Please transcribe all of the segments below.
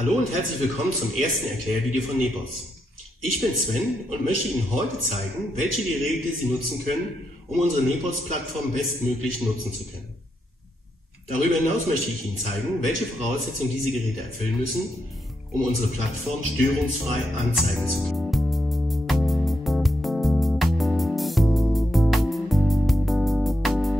Hallo und herzlich willkommen zum ersten Erklärvideo von Nepos. Ich bin Sven und möchte Ihnen heute zeigen, welche Geräte Sie nutzen können, um unsere Nepos-Plattform bestmöglich nutzen zu können. Darüber hinaus möchte ich Ihnen zeigen, welche Voraussetzungen diese Geräte erfüllen müssen, um unsere Plattform störungsfrei anzeigen zu können.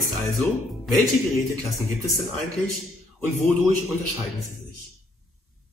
Ist also, welche Geräteklassen gibt es denn eigentlich und wodurch unterscheiden sie sich?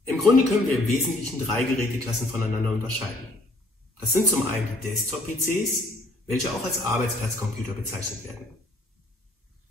Im Grunde können wir im Wesentlichen drei Geräteklassen voneinander unterscheiden. Das sind zum einen die Desktop-PCs, welche auch als Arbeitsplatzcomputer bezeichnet werden.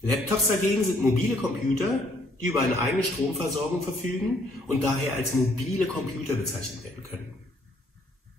Laptops dagegen sind mobile Computer, die über eine eigene Stromversorgung verfügen und daher als mobile Computer bezeichnet werden können.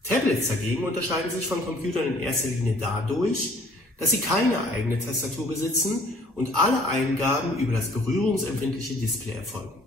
Tablets dagegen unterscheiden sich von Computern in erster Linie dadurch, dass sie keine eigene Tastatur besitzen und alle Eingaben über das berührungsempfindliche Display erfolgen.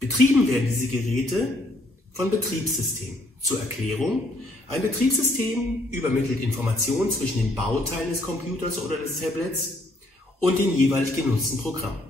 Betrieben werden diese Geräte von Betriebssystemen. Zur Erklärung, ein Betriebssystem übermittelt Informationen zwischen den Bauteilen des Computers oder des Tablets und den jeweilig genutzten Programmen.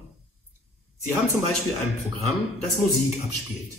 Sie haben zum Beispiel ein Programm, das Musik abspielt.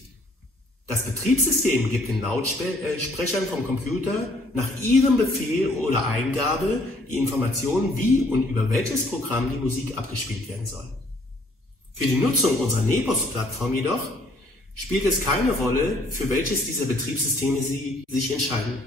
Das Betriebssystem gibt den Lautsprechern vom Computer nach ihrem Befehl oder Eingabe die Information, wie und über welches Programm die Musik abgespielt werden soll. Für die Nutzung unserer Nepos-Plattform jedoch spielt es keine Rolle, für welches dieser Betriebssysteme Sie sich entscheiden.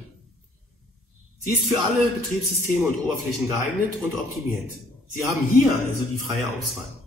Sie ist für alle Betriebssysteme und Oberflächen geeignet und optimiert. Sie haben hier also die freie Auswahl.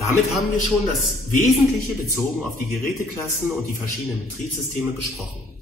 Damit haben wir schon das Wesentliche bezogen auf die Geräteklassen und die verschiedenen Betriebssysteme besprochen.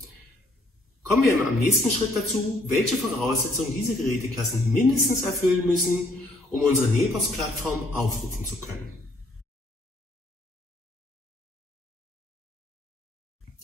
Kommen wir am nächsten Schritt dazu, welche Voraussetzungen diese Geräteklassen mindestens erfüllen müssen, um unsere Nepos-Plattform aufrufen zu können.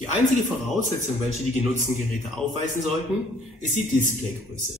Die einzige Voraussetzung, welche die genutzten Geräte aufweisen sollten, ist die Displaygröße.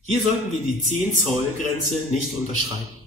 Hier sollten wir die 10 Zoll Grenze nicht unterschreiten.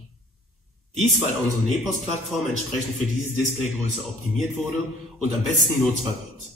Dies, weil unsere Nepos-Plattform entsprechend für diese Displaygröße optimiert wurde und am besten nutzbar wird.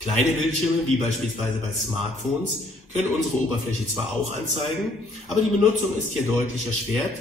Kleine Bildschirme, wie beispielsweise bei Smartphones, können unsere Oberfläche zwar auch anzeigen, aber die Benutzung ist hier deutlich erschwert,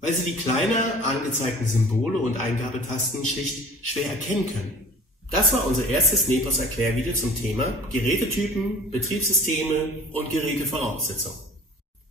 weil sie die kleiner angezeigten Symbole und Eingabetasten schlicht schwer erkennen können. Das war unser erstes Nepos-Erklärvideo zum Thema Gerätetypen, Betriebssysteme und Gerätevoraussetzungen.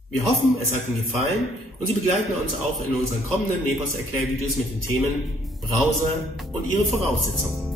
Wir hoffen, es hat Ihnen gefallen und Sie begleiten uns auch in unseren kommenden Nepos Erklärvideos mit den Themen Browser und ihre Voraussetzungen.